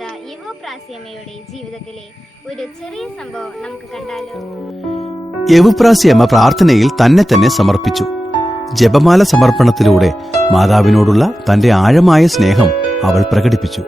യവപ്രാസ്യമ്മയുടെ ജീവിതത്തിലെ ഒരു ചെറിയ സംഭവം നമുക്ക് കണ്ടാലോ? യവുപ്രാസിയമ്മ പ്രാർത്ഥനയിൽ തന്നെ തന്നെ സമർപ്പിച്ചു. ജപമാല സമർപ്പണത്തിലൂടെ മാതാവിനോടുള്ള തന്റെ ആഴമായ സ്നേഹം അവൾ പ്രകടിപ്പിച്ചു.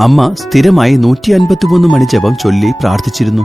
അമ്മ സ്ഥിരമായി നൂറ്റി അൻപത്തിമൂന്ന് മണി ജപം ചൊല്ലി പ്രാർത്ഥിച്ചിരുന്നു.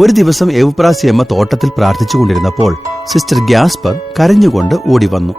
ഒരു ദിവസം യവുപ്രാസിയമ്മ തോട്ടത്തിൽ പ്രാർത്ഥിച്ചുകൊണ്ടിരുന്നപ്പോൾ സിസ്റ്റർ ഗ്യാസ്പർ കരഞ്ഞുകൊണ്ട് ഓടി വന്നു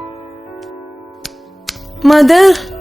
മദർ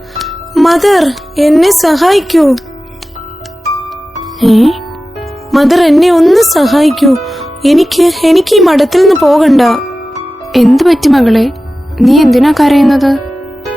മദർ എന്നെ സഹായിക്കൂ. ഏ? മദർ എന്നെ ഒന്ന് സഹായിക്കൂ. എനിക്ക് എനിക്ക് ഈ മഠത്തിൽ നിന്ന് പോകണ്ട. എന്തു പറ്റി മകളെ? നീ എന്തിനാ കരയുന്നത്?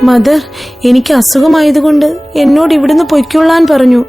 മദർ എനിക്ക് അസുഖമായതുകൊണ്ട് എന്നോട് ഇവിടുന്ന് പൊയ്ക്കൊള്ളാൻ പറഞ്ഞു.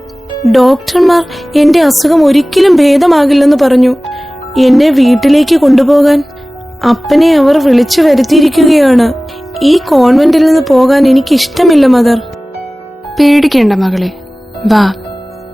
ഡോക്ടർമാർ എന്റെ അസുഖം ഒരിക്കലും ഭേദമാകില്ലെന്ന് പറഞ്ഞു. എന്നെ വീട്ടിലേക്ക് കൊണ്ടുപോകാൻ അപ്പനെ അവർ വിളിച്ചു വരുത്തിയിരിക്കുകയാണ്. ഈ കോൺവെന്റിൽ നിന്ന് പോകാൻ എനിക്കിഷ്ടമില്ല മദർ. പേടിക്കേണ്ട മകളെ. വാ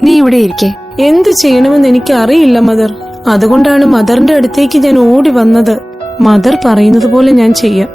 നീ ഇവിടെ ഇരിക്കേ. എന്തു ചെയ്യണമെന്ന് എനിക്ക് അറിയില്ല മദർ. അതുകൊണ്ടാണ് മദറിന്റെ അടുത്തേക്ക് ഞാൻ ഓടി വന്നത്. മദർ പറയുന്നത് പോലെ ഞാൻ ചെയ്യാം.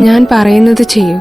ഞാൻ പറയുന്നത് ചെയ്യൂ.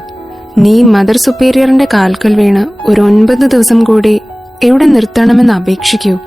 നീ മദർ സുപ്പീരിയറിന്റെ കാൽക്കൽ വീണ് ഒരു ഒൻപത് ദിവസം കൂടി എവിടെ നിർത്തണമെന്ന് അപേക്ഷിക്കൂ.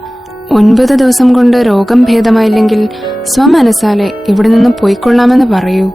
ഒൻപത് ദിവസം കൊണ്ട് രോഗം ഭേദമായില്ലെങ്കിൽ സ്വമനസാലെ ഇവിടെ നിന്ന് പോയിക്കൊള്ളാമെന്ന് പറയൂ.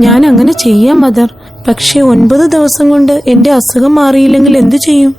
ഞാൻ അങ്ങനെ ചെയ്യാം മദർ. പക്ഷെ ഒൻപത് ദിവസം കൊണ്ട് എന്റെ അസുഖം മാറിയില്ലെങ്കിൽ എന്തു ചെയ്യും?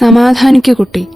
സമാധാനിക്കു കുട്ടി.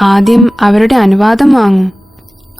ആദ്യം അവരുടെ അനുവാദം വാങ്ങൂ.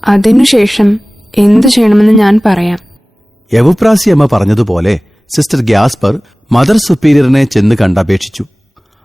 അതിനുശേഷം എന്തു ചെയ്യണമെന്ന് ഞാൻ പറയാം. യവുപ്രാസിയമ്മ പറഞ്ഞതുപോലെ സിസ്റ്റർ ഗ്യാസ്പർ മദർ സുപ്പീരിയറിനെ ചെന്ന് കണ്ടപേക്ഷിച്ചു.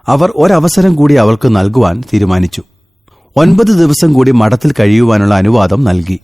അവർ ഒരവസരം കൂടി അവൾക്ക് നൽകുവാൻ തീരുമാനിച്ചു. ഒൻപത് ദിവസം കൂടി മഠത്തിൽ കഴിയുവാനുള്ള അനുവാദം നൽകി.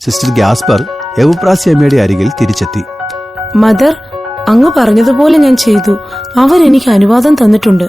സിസ്റ്റർ ഗ്യാസ്പർ യവുപ്രാസിയമ്മയുടെ അരികിൽ തിരിച്ചെത്തി. മദർ അങ്ങ് പറഞ്ഞതുപോലെ ഞാൻ ചെയ്തു. അവരെനിക്ക് അനുവാദം തന്നിട്ടുണ്ട്.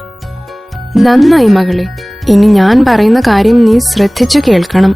നന്നായി മകളെ. ഇനി ഞാൻ പറയുന്ന കാര്യം നീ ശ്രദ്ധിച്ചു കേൾക്കണം.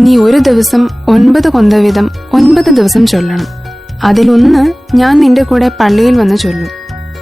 നീ ഒരു ദിവസം ഒൻപത് കൊന്ത വീതം ഒൻപത് ദിവസം ചൊല്ലണം. അതിലൊന്ന് ഞാൻ നിന്റെ കൂടെ പള്ളിയിൽ വന്ന് ചൊല്ലും.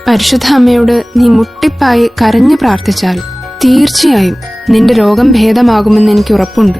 പരിശുദ്ധ അമ്മയോട് നീ മുട്ടിപ്പായി കരഞ്ഞു പ്രാർത്ഥിച്ചാൽ തീർച്ചയായും നിന്റെ രോഗം ഭേദമാകുമെന്ന് എനിക്ക് ഉറപ്പുണ്ട്.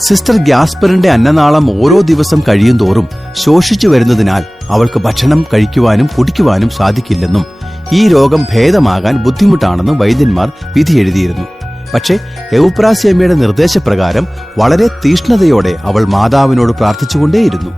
സിസ്റ്റർ ഗ്യാസ്പറിന്റെ അന്നനാളം ഓരോ ദിവസം കഴിയും തോറും ശോഷിച്ചു വരുന്നതിനാൽ അവൾക്ക് ഭക്ഷണം കഴിക്കുവാനും കുടിക്കുവാനും സാധിക്കില്ലെന്നും ഈ രോഗം ഭേദമാകാൻ ബുദ്ധിമുട്ടാണെന്നും വൈദ്യന്മാർ വിധിയെഴുതിയിരുന്നു പക്ഷേ എവുപ്രാസിയമ്മയുടെ നിർദ്ദേശപ്രകാരം വളരെ തീഷ്ണതയോടെ അവൾ മാതാവിനോട് പ്രാർത്ഥിച്ചുകൊണ്ടേയിരുന്നു.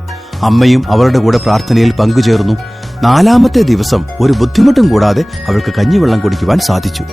അമ്മയും അവരുടെ കൂടെ പ്രാർത്ഥനയിൽ പങ്കുചേർന്നു. നാലാമത്തെ ദിവസം ഒരു ബുദ്ധിമുട്ടും കൂടാതെ അവൾക്ക് കഞ്ഞിവെള്ളം കുടിക്കുവാൻ സാധിച്ചു.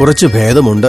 കുറച്ച് ഭേദമുണ്ട്.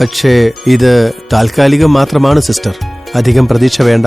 പക്ഷേ ഇത് താൽക്കാലികം മാത്രമാണ് സിസ്റ്റർ. അധികം പ്രതീക്ഷ വേണ്ട.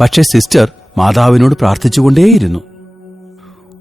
പക്ഷെ സിസ്റ്റർ മാതാവിനോട് പ്രാർത്ഥിച്ചുകൊണ്ടേയിരുന്നു.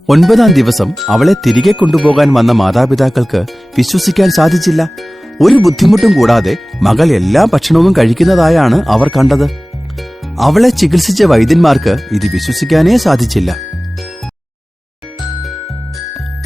ഒൻപതാം ദിവസം അവളെ തിരികെ കൊണ്ടുപോകാൻ വന്ന മാതാപിതാക്കൾക്ക് വിശ്വസിക്കാൻ സാധിച്ചില്ല. ഒരു ബുദ്ധിമുട്ടും കൂടാതെ മകൾ എല്ലാ ഭക്ഷണവും കഴിക്കുന്നതായാണ് അവർ കണ്ടത്. അവളെ ചികിത്സിച്ച വൈദ്യന്മാർക്ക് ഇത് വിശ്വസിക്കാനേ സാധിച്ചില്ല.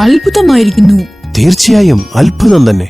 അത്ഭുതമായിരിക്കുന്നു. തീർച്ചയായും അത്ഭുതം തന്നെ.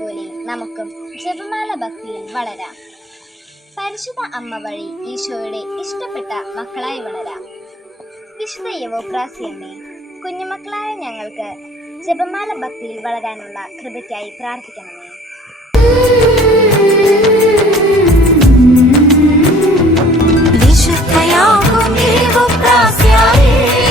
പോലെ നമുക്കും ജപമാല ഭക്തിയിൽ വളരാം. പരിശുദ്ധ അമ്മ വഴി ഈശോയുടെ ഇഷ്ടപ്പെട്ട മക്കളായി വളരാം. വിശുദ്ധ യവോപ്രാസിയമ്മേ കുഞ്ഞുമക്കളായ ഞങ്ങൾക്ക് ജപമാല ഭക്തിയിൽ വളരാനുള്ള കൃപയ്ക്കായി പ്രാർത്ഥിക്കണമേ.